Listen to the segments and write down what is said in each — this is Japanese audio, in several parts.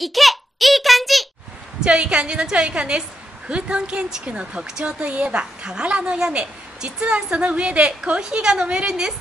いけいい感じ超いい感じの超いい感じです。風遁建築の特徴といえば瓦の屋根。実はその上でコーヒーが飲めるんです。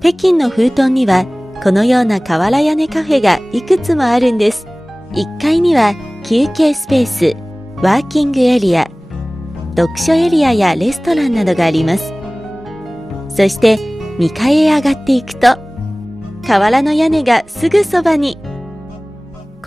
北京の風遁にはこのような瓦屋根カフェがいくつもあるんです。1階には休憩スペース、ワーキングエリア、読書エリアやレストランなどがあります。そして2階へ上がっていくと、瓦の屋根がすぐそばに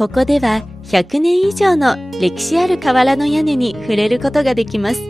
ここでは100年以上の歴史ある瓦の屋根に触れることができます。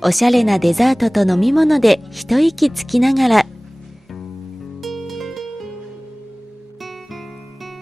おしゃれなデザートと飲み物で一息つきながら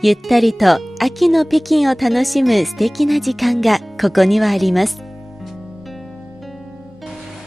ゆったりと秋の北京を楽しむ素敵な時間がここにはあります。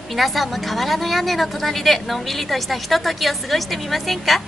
皆さんも瓦の屋根の隣でのんびりとしたひとときを過ごしてみませんか？